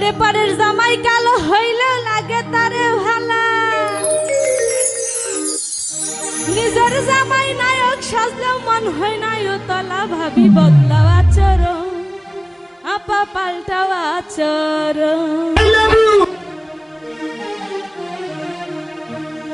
ওরে পারের জামাই কালো হইলেও লাগে তারে ভালা। নিজের জামাই নায়ক সাজলেও মন হয় নাই ও তলা ভাবি বদলাও আচরণ আপা পাল্টাও আচরণ।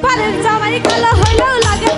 পারের জামাই কালো হইলেও লাগে